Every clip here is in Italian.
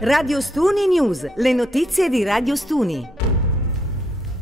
Radio Stuni News, le notizie di Radio Stuni.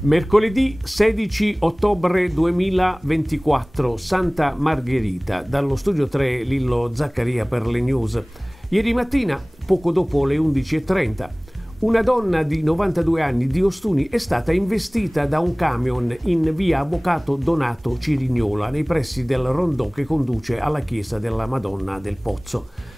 Mercoledì 16 ottobre 2024, Santa Margherita, dallo studio 3 Lillo Zaccaria per le news. Ieri mattina, poco dopo le 11.30, una donna di 92 anni di Ostuni è stata investita da un camion in via Avvocato Donato Cirignola, nei pressi del rondò che conduce alla chiesa della Madonna del Pozzo.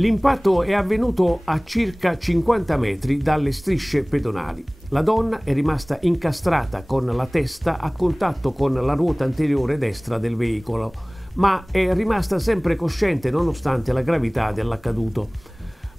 L'impatto è avvenuto a circa 50 metri dalle strisce pedonali. La donna è rimasta incastrata con la testa a contatto con la ruota anteriore destra del veicolo, ma è rimasta sempre cosciente nonostante la gravità dell'accaduto.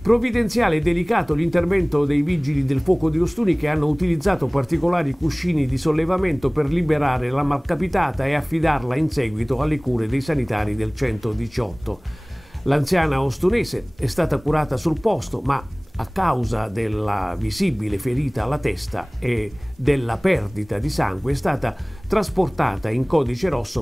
Provvidenziale e delicato l'intervento dei vigili del fuoco di Ostuni che hanno utilizzato particolari cuscini di sollevamento per liberare la malcapitata e affidarla in seguito alle cure dei sanitari del 118. L'anziana ostunese è stata curata sul posto, ma a causa della visibile ferita alla testa e della perdita di sangue è stata trasportata in codice rosso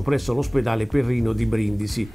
presso l'ospedale Perrino di Brindisi.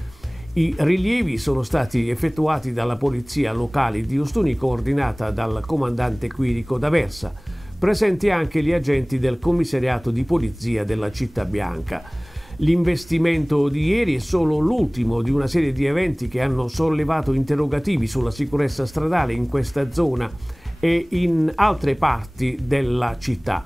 I rilievi sono stati effettuati dalla polizia locale di Ostuni coordinata dal comandante Quirico d'Aversa, presenti anche gli agenti del commissariato di polizia della Città Bianca. L'investimento di ieri è solo l'ultimo di una serie di eventi che hanno sollevato interrogativi sulla sicurezza stradale in questa zona e in altre parti della città.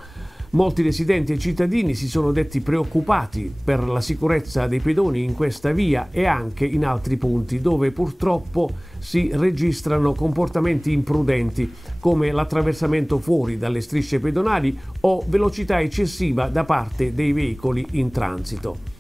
Molti residenti e cittadini si sono detti preoccupati per la sicurezza dei pedoni in questa via e anche in altri punti dove purtroppo si registrano comportamenti imprudenti come l'attraversamento fuori dalle strisce pedonali o velocità eccessiva da parte dei veicoli in transito.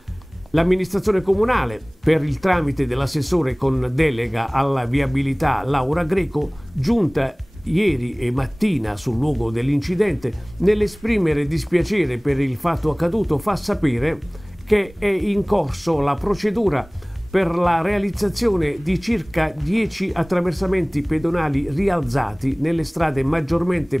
L'amministrazione comunale, per il tramite dell'assessore con delega alla viabilità Laura Greco, giunta ieri e mattina sul luogo dell'incidente, nell'esprimere dispiacere per il fatto accaduto, fa sapere che è in corso la procedura per la realizzazione di circa 10 attraversamenti pedonali rialzati nelle strade maggiormente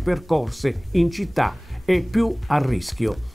percorse in città e più a rischio.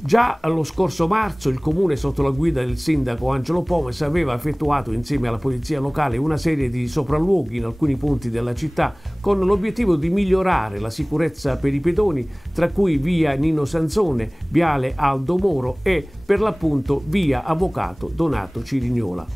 Già lo scorso marzo il comune sotto la guida del sindaco Angelo Pomes aveva effettuato insieme alla polizia locale una serie di sopralluoghi in alcuni punti della città con l'obiettivo di migliorare la sicurezza per i pedoni, tra cui via Nino Sanzone, viale Aldo Moro e per l'appunto via Avvocato Donato Cirignola.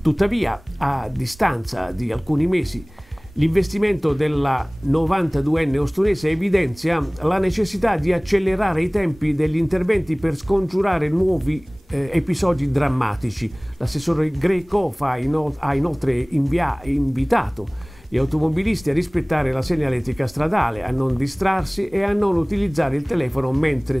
Tuttavia, a distanza di alcuni mesi, L'investimento della 92enne ostunese evidenzia la necessità di accelerare i tempi degli interventi per scongiurare nuovi eh, episodi drammatici. L'assessore Greco inol- ha inoltre invitato gli automobilisti a rispettare la segnaletica stradale, a non distrarsi e a non utilizzare il telefono mentre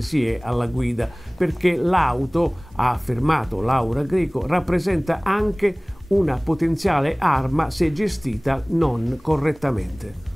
si è alla guida, perché l'auto, ha affermato Laura Greco, rappresenta anche una potenziale arma se gestita non correttamente.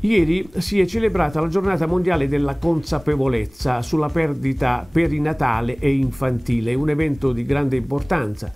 Ieri si è celebrata la giornata mondiale della consapevolezza sulla perdita perinatale e infantile, un evento di grande importanza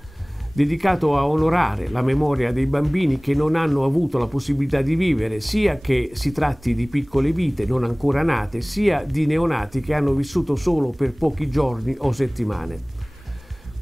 dedicato a onorare la memoria dei bambini che non hanno avuto la possibilità di vivere, sia che si tratti di piccole vite non ancora nate, sia di neonati che hanno vissuto solo per pochi giorni o settimane.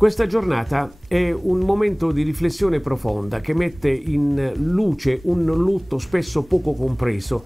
Questa giornata è un momento di riflessione profonda che mette in luce un lutto spesso poco compreso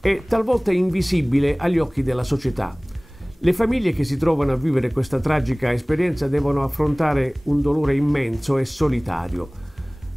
e talvolta invisibile agli occhi della società. Le famiglie che si trovano a vivere questa tragica esperienza devono affrontare un dolore immenso e solitario.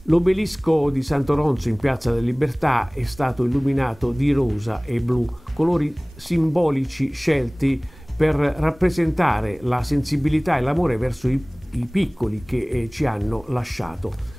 L'obelisco di Santo Ronzo in Piazza della Libertà è stato illuminato di rosa e blu, colori simbolici scelti per rappresentare la sensibilità e l'amore verso i i piccoli che eh, ci hanno lasciato.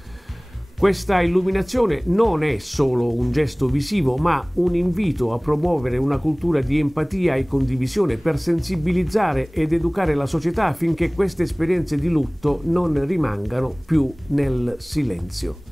Questa illuminazione non è solo un gesto visivo, ma un invito a promuovere una cultura di empatia e condivisione per sensibilizzare ed educare la società affinché queste esperienze di lutto non rimangano più nel silenzio.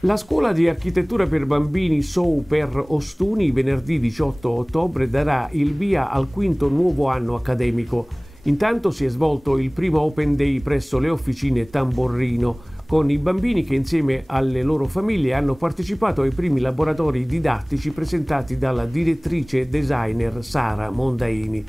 La scuola di architettura per bambini SOU per Ostuni venerdì 18 ottobre darà il via al quinto nuovo anno accademico Intanto si è svolto il primo Open Day presso le officine Tamborrino con i bambini che insieme alle loro famiglie hanno partecipato ai primi laboratori didattici presentati dalla direttrice designer Sara Mondaini.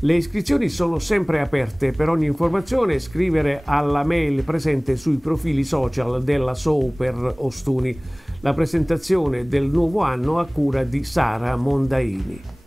Le iscrizioni sono sempre aperte. Per ogni informazione scrivere alla mail presente sui profili social della SOU per Ostuni. La presentazione del nuovo anno a cura di Sara Mondaini.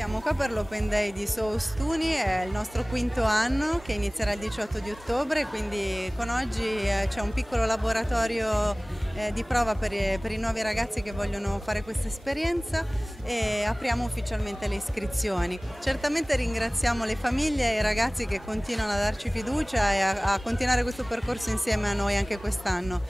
Siamo qua per l'Open Day di So Ostuni, è il nostro quinto anno che inizierà il 18 di ottobre, quindi con oggi eh, c'è un piccolo laboratorio eh, di prova per i, nuovi ragazzi che vogliono fare questa esperienza e apriamo ufficialmente le iscrizioni. Certamente ringraziamo le famiglie e i ragazzi che continuano a darci fiducia e a, a continuare questo percorso insieme a noi anche quest'anno.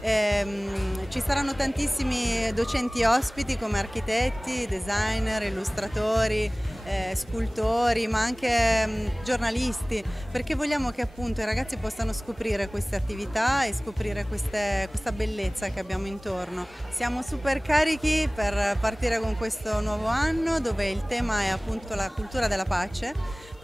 Ehm, ci saranno tantissimi docenti ospiti come architetti, designer, illustratori, eh, scultori ma anche mh, mm, giornalisti perché vogliamo che appunto i ragazzi possano scoprire queste attività e scoprire queste, questa bellezza che abbiamo intorno. Siamo super carichi per partire con questo nuovo anno dove il tema è appunto la cultura della pace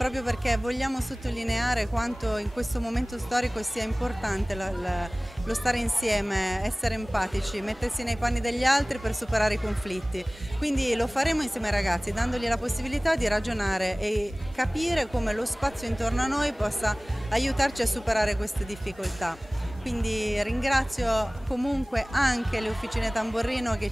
proprio perché vogliamo sottolineare quanto in questo momento storico sia importante la, la, lo stare insieme, essere empatici, mettersi nei panni degli altri per superare i conflitti. Quindi lo faremo insieme ai ragazzi, dandogli la possibilità di ragionare e capire come lo spazio intorno a noi possa aiutarci a superare queste difficoltà. Quindi ringrazio comunque anche le officine Tamborrino che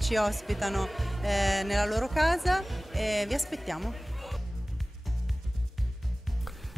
ci ospitano eh, nella loro casa e vi aspettiamo.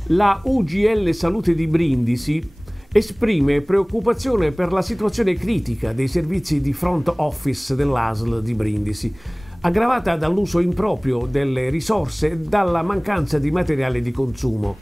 La UGL Salute di Brindisi esprime preoccupazione per la situazione critica dei servizi di front office dell'ASL di Brindisi, aggravata dall'uso improprio delle risorse e dalla mancanza di materiale di consumo.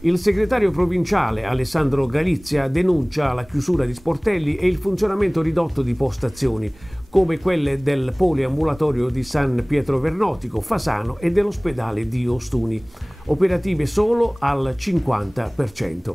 Il segretario provinciale Alessandro Galizia denuncia la chiusura di sportelli e il funzionamento ridotto di postazioni, come quelle del poliambulatorio di San Pietro Vernotico, Fasano e dell'ospedale di Ostuni, operative solo al 50%.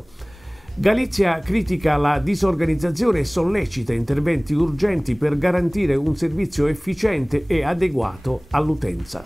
Galizia critica la disorganizzazione e sollecita interventi urgenti per garantire un servizio efficiente e adeguato all'utenza.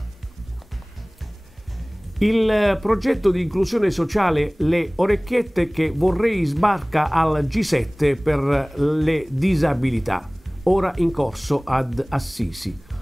Il progetto di inclusione sociale Le Orecchiette che vorrei sbarca al G7 per le disabilità ora in corso ad Assisi.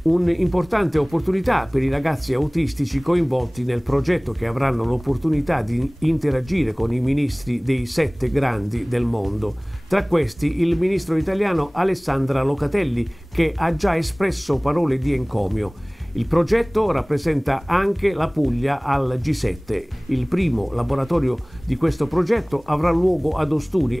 Un'importante opportunità per i ragazzi autistici coinvolti nel progetto che avranno l'opportunità di interagire con i ministri dei sette grandi del mondo. Tra questi il ministro italiano Alessandra Locatelli che ha già espresso parole di encomio. Il progetto rappresenta anche la Puglia al G7. Il primo laboratorio di questo progetto avrà luogo ad Ostuni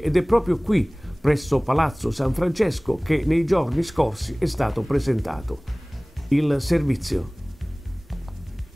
ed è proprio qui presso Palazzo San Francesco che nei giorni scorsi è stato presentato. Il servizio.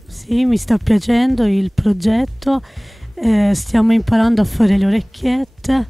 Sì, mi sta piacendo il progetto, eh, stiamo imparando a fare le orecchiette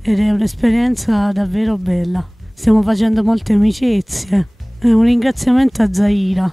ed è un'esperienza davvero bella. Stiamo facendo molte amicizie. Un ringraziamento a Zaira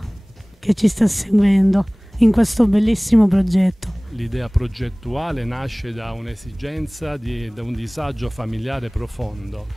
che ci sta seguendo in questo bellissimo progetto l'idea progettuale nasce da un'esigenza, da un disagio familiare profondo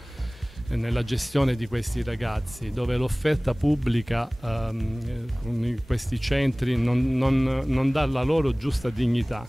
eh, nella gestione di questi ragazzi, dove l'offerta pubblica ehm, in questi centri non, non, non, dà la loro giusta dignità,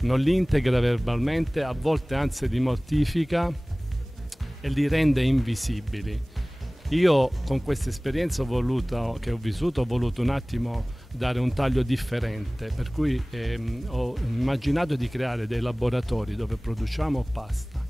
non li integra verbalmente, a volte anzi li mortifica e li rende invisibili. Io con questa esperienza che ho vissuto ho voluto un attimo dare un taglio differente, per cui ehm, ho immaginato di creare dei laboratori dove produciamo pasta,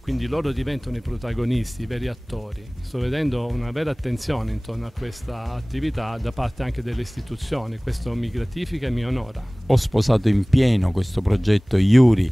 quindi loro diventano i protagonisti, i veri attori. Sto vedendo una vera attenzione intorno a questa attività da parte anche delle istituzioni, questo mi gratifica e mi onora. Ho sposato in pieno questo progetto Iuri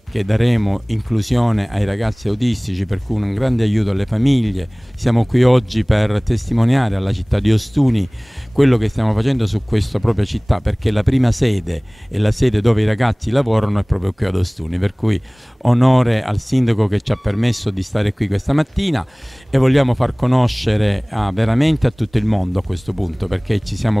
che daremo inclusione ai ragazzi autistici per cui un grande aiuto alle famiglie. Siamo qui oggi per testimoniare alla città di Ostuni quello che stiamo facendo su questa propria città perché la prima sede e la sede dove i ragazzi lavorano è proprio qui ad Ostuni per cui onore al sindaco che ci ha permesso di stare qui questa mattina e vogliamo far conoscere a, veramente a tutto il mondo a questo punto perché ci stiamo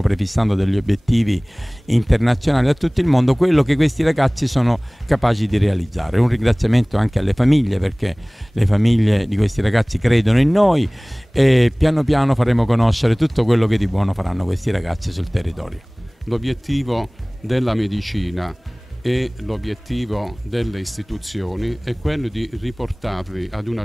prefissando degli obiettivi internazionali a tutto il mondo quello che questi ragazzi sono capaci di realizzare. Un ringraziamento anche alle famiglie perché le famiglie di questi ragazzi credono in noi e piano piano faremo conoscere tutto quello che di buono faranno questi ragazzi sul territorio. L'obiettivo della medicina e l'obiettivo delle istituzioni è quello di riportarli ad una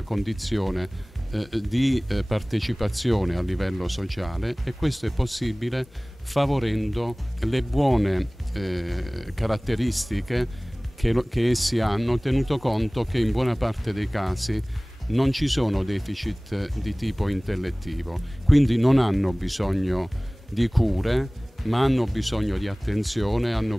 condizione eh, di eh, partecipazione a livello sociale e questo è possibile favorendo le buone eh, caratteristiche che, che essi hanno, tenuto conto che in buona parte dei casi non ci sono deficit di tipo intellettivo, quindi non hanno bisogno di cure, ma hanno bisogno di attenzione, hanno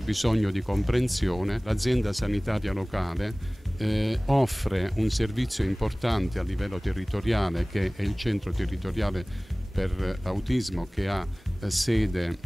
bisogno di comprensione. L'azienda sanitaria locale eh, offre un servizio importante a livello territoriale che è il centro territoriale per autismo che ha eh, sede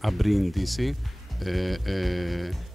a Brindisi eh, eh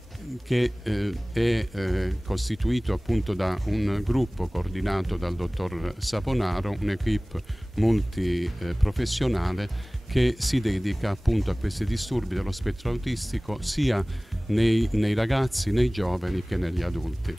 che eh, è eh, costituito appunto da un gruppo coordinato dal dottor Saponaro, un'equipe multiprofessionale che si dedica appunto a questi disturbi dello spettro autistico sia nei, nei ragazzi, nei giovani che negli adulti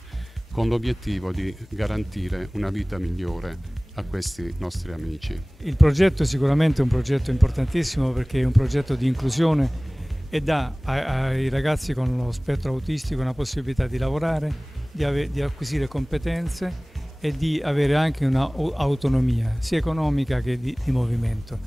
con l'obiettivo di garantire una vita migliore a questi nostri amici. Il progetto è sicuramente un progetto importantissimo perché è un progetto di inclusione e dà ai ragazzi con lo spettro autistico una possibilità di lavorare, di, di acquisire competenze e di avere anche un'autonomia sia economica che di, di, movimento.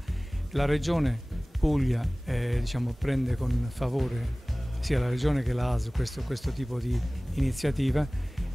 La regione Puglia eh, diciamo, prende con favore sia la regione che l'AS questo, questo tipo di iniziativa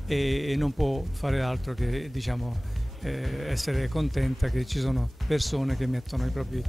e non può fare altro che diciamo, eh, essere contenta che ci sono persone che mettono i propri,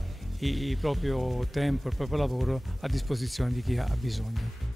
il proprio tempo, il proprio lavoro a disposizione di chi ha bisogno.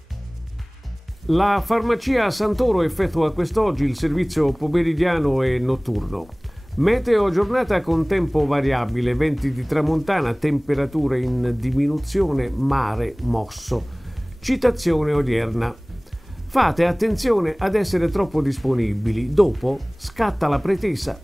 La farmacia Santoro effettua quest'oggi il servizio pomeridiano e notturno. Meteo giornata con tempo variabile, venti di tramontana, temperature in diminuzione, mare mosso. Citazione odierna. Fate attenzione ad essere troppo disponibili, dopo scatta la pretesa,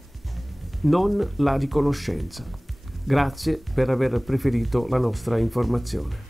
non la riconoscenza. Grazie per aver preferito la nostra informazione.